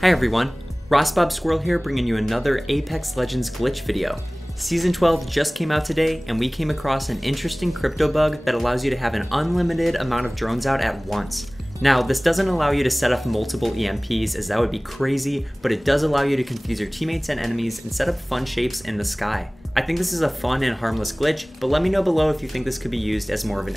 Hi everyone, Ross Bob Squirrel here bringing you another Apex Legends glitch video. Season 12 just came out today and we came across an interesting crypto bug that allows you to have an unlimited amount of drones out at once. Now, this doesn't allow you to set up multiple EMPs as that would be crazy, but it does allow you to confuse your teammates and enemies and set up fun shapes in the sky. I think this is a fun and harmless glitch, but let me know below if you think this could be used as more of an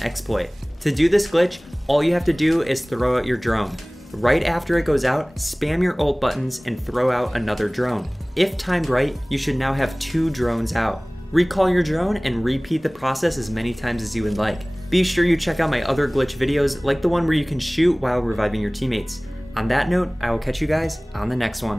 exploit. To do this glitch, all you have to do is throw out your drone. Right after it goes out, spam your ult buttons and throw out another drone. If timed right, you should now have two drones out. Recall your drone and repeat the process as many times as you would like. Be sure you check out my other glitch videos like the one where you can shoot while reviving your teammates. On that note, I will catch you guys on the next one.